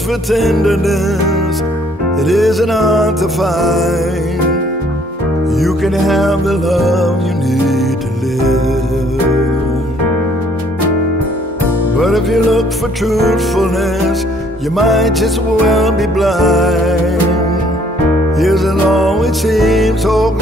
for tenderness, it isn't hard to find. You can have the love you need to live. But if you look for truthfulness, you might just well be blind. Yes, it always seems so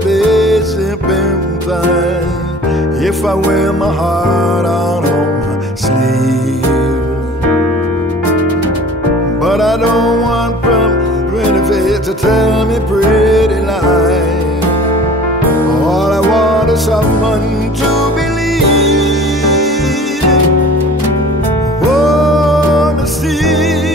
cabeça perguntar if I wear my heart out on my sleeve. But I don't want from Genevieve to tell me, pray.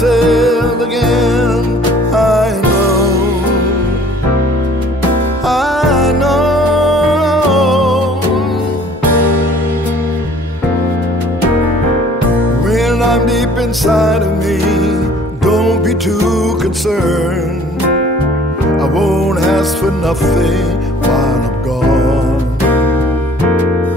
sail again. I know, I know. When I'm deep inside of me, don't be too concerned. I won't ask for nothing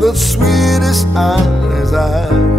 the sweetest eyes I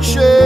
me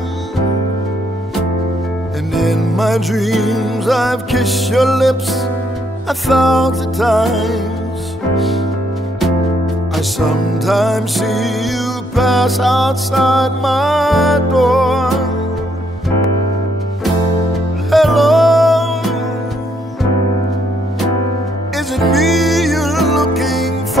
looking for.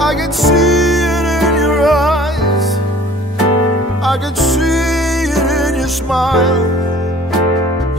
I can see it in your eyes, I can see it in your smile.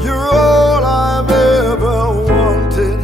You're all I've ever wanted,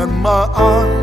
and my arms.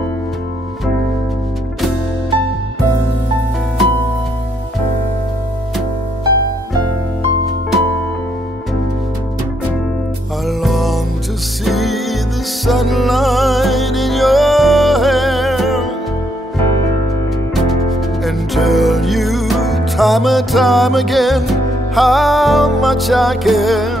time again how much I care.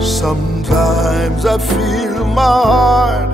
Sometimes I feel my heart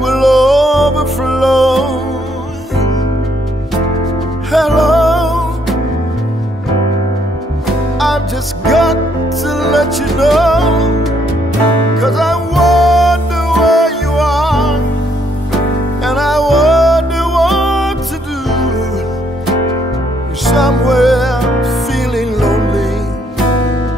will overflow. Hello, I've just got to let you know, cause I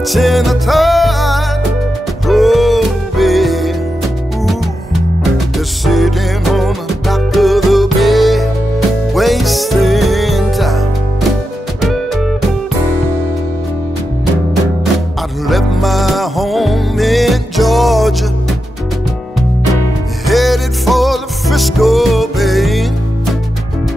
the tide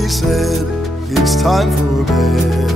she said, it's time for bed.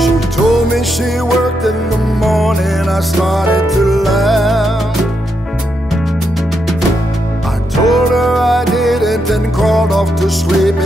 She told me she worked in the morning, I started to laugh. I told her I didn't and called off to sleep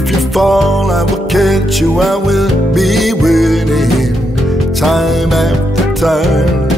If you fall, I will catch you, I will be waiting time after time.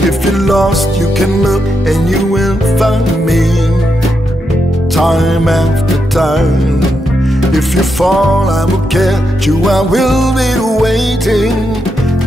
If you're lost, you can look and you will find me time after time. If you fall, I will catch you, I will be waiting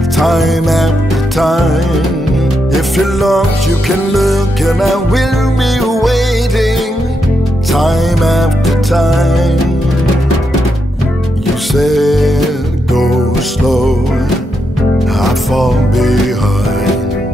time after time. If you're lost, you can look and I will be waiting time after time. Said go slow, I fall behind.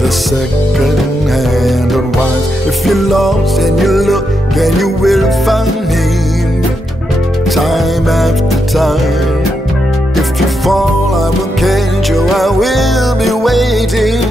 The second hand advice. If you're lost and you look, then you will find me time after time. If you fall, I will catch you. I will be waiting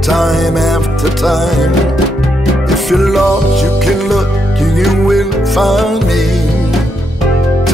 time after time. If you're lost, you can look, you will find me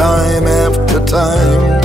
time after time.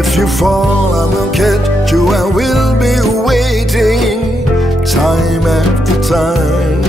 If you fall, I will catch you. I will be waiting time after time.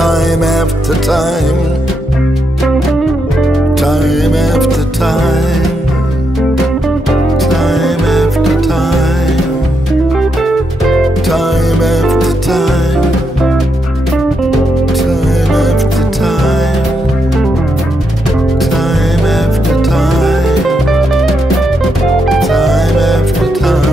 Time after time. Time after time.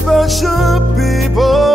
special people.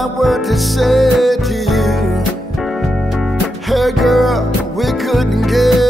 my word to say to you. Hey girl, we couldn't get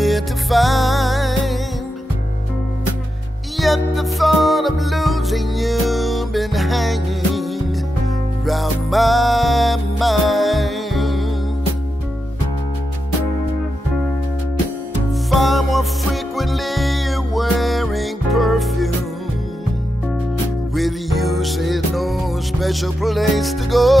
special place to go.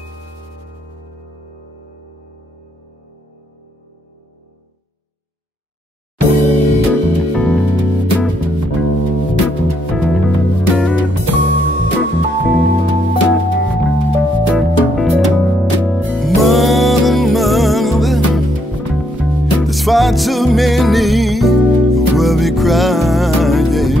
crying.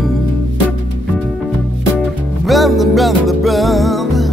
Brother, brother, brother,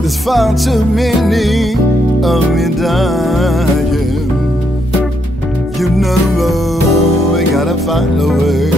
there's far too many of me dying. You know, I gotta find a way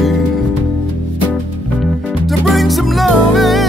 to bring some love in.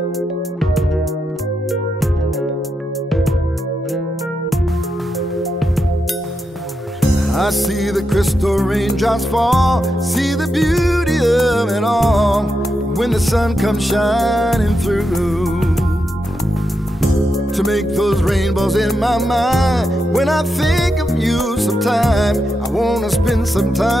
sometimes.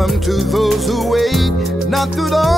To those who wait, not through the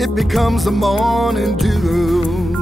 it becomes the morning dew.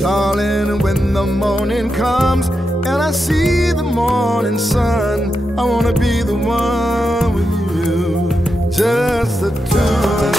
Darling, when the morning comes and I see the morning sun, I wanna be the one with you, just the two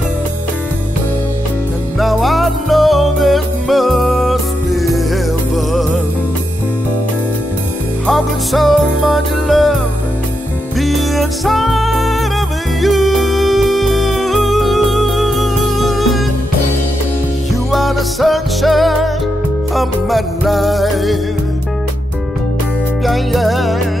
Yeah, yeah.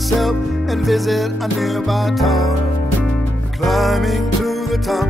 and visit a nearby town. Climbing to the top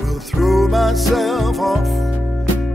will throw myself off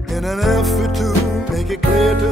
in an effort to make it clear to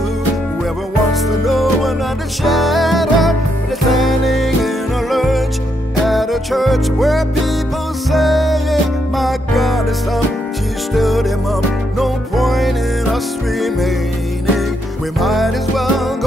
whoever wants to know I'm not a shadow. But it's standing in a lurch at a church where people say, My God, it's time she stood him up. No point in us remaining. We might as well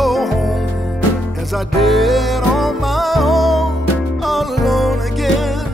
as I did on my own, alone again,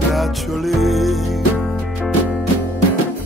naturally.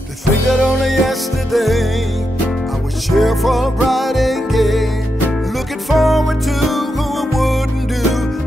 To think that only yesterday I was cheerful, bright, and gay, looking forward to who it wouldn't do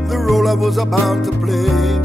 the role I was about to play.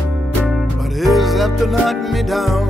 But his left to knock me down,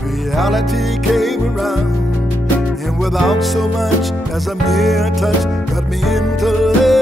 reality came around, and without so much as a mere touch, got me into. Life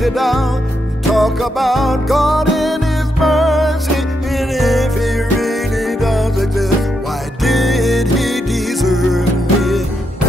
me to down. Talk about God and His mercy, and if He really does exist, why did He desert me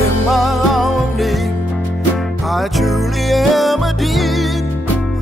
in my hour of need? I truly am a deed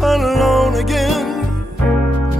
alone again,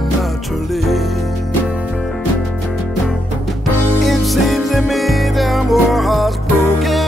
naturally. It seems to me there are more hearts broken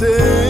ter.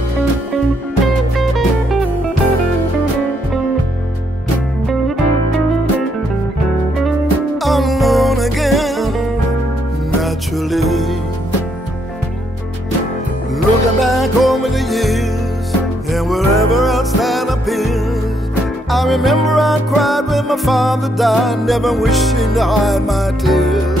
father died, never wishing to hide my tears.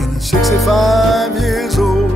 And at 65 years old,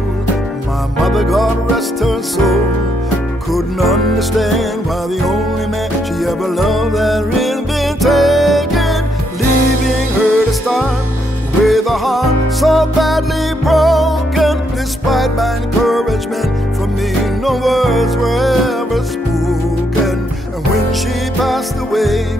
my mother, God rest her soul, couldn't understand why the only man she ever loved had really been taken, leaving her to start with a heart so badly broken. Despite my encouragement from me, no words were ever spoken. And when she passed away,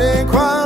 party choir.